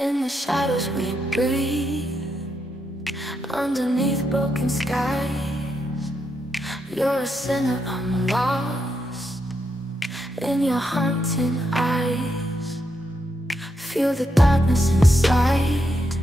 In the shadows we breathe. Underneath broken skies You're a sinner, I'm lost. In your haunting eyes Feel the darkness inside.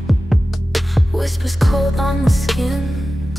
Whispers cold on the skin.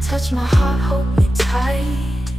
Touch my heart, hold me tight.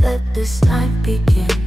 Let this night begin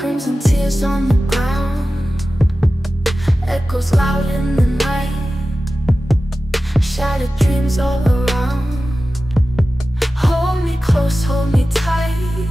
crimson tears on the ground. Echoes loud in the night. Shattered dreams all around. Hold me close, hold me tight.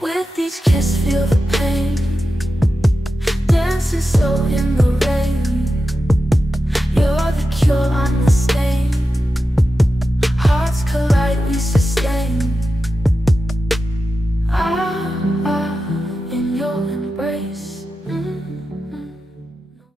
With each kiss feel the pain. Dancing so in the